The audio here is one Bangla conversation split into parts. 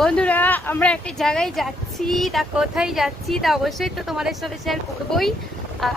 বন্ধুরা, আমরা একটা জায়গায় যাচ্ছি, তা কোথায় যাচ্ছি, তা অবশ্যই তো তোমাদের সাথে শেয়ার করবোই।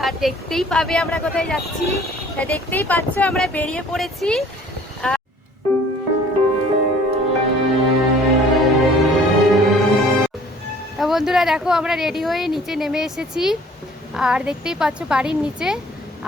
আর দেখতেই পাবে আমরা কোথায় যাচ্ছি। তা দেখতেই পাচ্ছ, আমরা বেরিয়ে পড়েছি। তা বন্ধুরা, দেখো, আমরা রেডি হয়ে নিচে নেমে এসেছি। আর দেখতেই পাচ্ছ, বাড়ির নিচে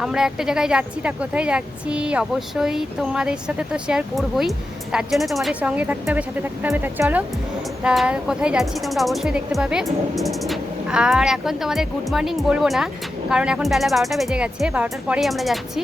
আমরা একটা জায়গায় যাচ্ছি, তা কোথায় যাচ্ছি, অবশ্যই তোমাদের সাথে তো শেয়ার করবই। তার জন্য তোমাদের সঙ্গে থাকতে হবে, সাথে থাকতে হবে। তা চলো, তা কোথায় যাচ্ছি তোমরা অবশ্যই দেখতে পাবে। আর এখন তোমাদের গুড মর্নিং বলব না, কারণ এখন বেলা বারোটা বেজে গেছে, বারোটার পরেই আমরা যাচ্ছি।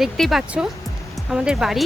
দেখতেই পাচ্ছ আমাদের বাড়ি।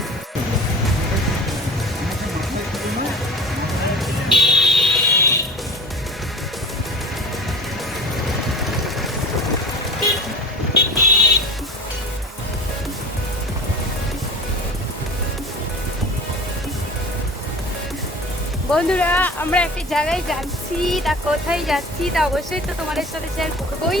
বন্ধুরা, আমরা একটা জায়গায় যাচ্ছি, তা কোথায় যাচ্ছি তা অবশ্যই তো তোমাদের সাথে শেয়ার করবোই।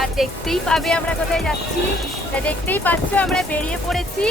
আর দেখতেই পাবে আমরা কোথায় যাচ্ছি। তা দেখতেই পাচ্ছ, আমরা বেরিয়ে পড়েছি।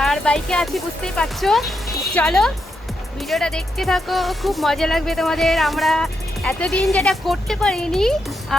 আর বাইকে আছি, বুঝতেই পারছ। চলো, ভিডিওটা দেখতে থাকো, খুব মজা লাগবে তোমাদের। আমরা এতদিন যেটা করতে পারিনি,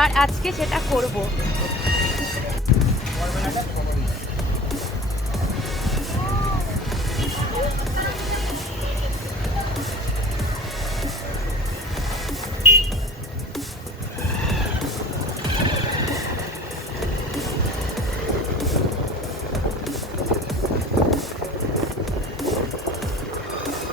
আর আজকে সেটা করব।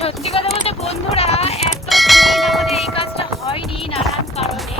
সত্যি কথা বলতে বন্ধুরা, এতদিন আমাদের এই কাজটা হয়নি নানান কারণে।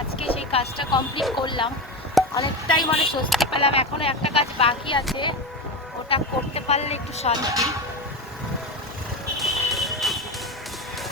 আজকে সেই কাজটা কমপ্লিট করলাম। অনেকটাই মানে স্বস্তি পেলাম। এখনও একটা কাজ বাকি আছে। ওটা করতে পারলে একটু শান্তি।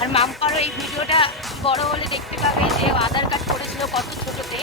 আর মাম্পারও এই ভিডিওটা বড় হলে দেখতে পাবে যে আধার কার্ড করেছিল কত ছোটোতে।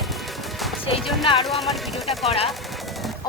সেই জন্য আরও আমার ভিডিওটা করা।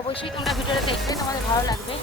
অবশ্যই তোমরা ভিডিওটা দেখবে, তোমাদের ভালো লাগবে।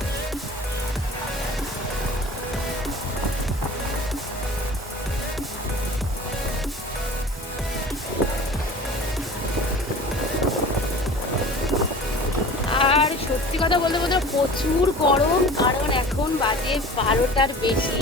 সত্যি কথা বলতে বলতে প্রচুর গরম, কারণ এখন বাজে বারোটার বেশি,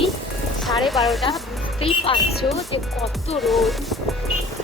সাড়ে বারোটা, বুঝতেই পারছ যে কত রোদ।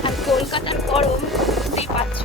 আর কলকাতার গরম, বুঝতেই পারছ।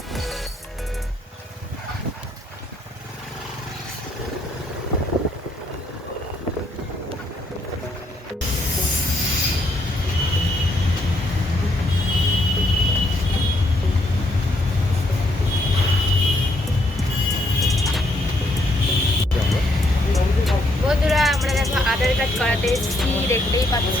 আধার কার্ড করাতে এসেছি, দেখতেই পাচ্ছ।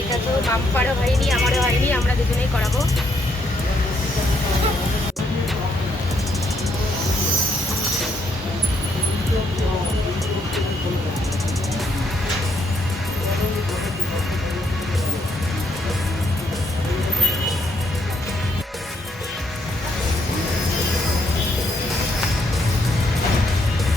এটা তো মাম্পারও হয়নি, আমারও হয়নি, আমরা দুজনেই করাবো।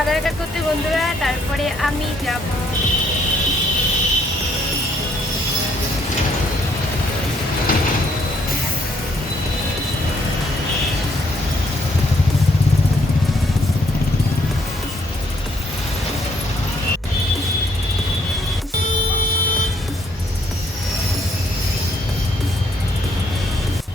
আধার কার্ড করতে বন্ধুরা তারপরে আমি যাব।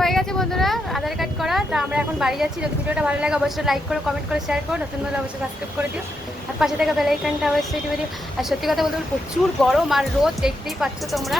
হয়ে গেছে বন্ধুরা, আধার কার্ড করা। তা আমরা এখন বাড়ি যাচ্ছি। ভিডিওটা ভালো লাগে, অবশ্যই লাইক করো কমেন্ট করে শেয়ার করো। নতুন বলে অবশ্যই সাবস্ক্রাইব করে দিও। আর পাশে থাকা বেলাইকানটা অবশ্যই টিপে দিও। আর সত্যি কথা বলতে প্রচুর গরম আর রোদ দেখতেই পাচ্ছ তোমরা।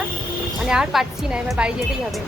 মানে আর পাচ্ছি না, এবার বাড়ি যেতেই হবে।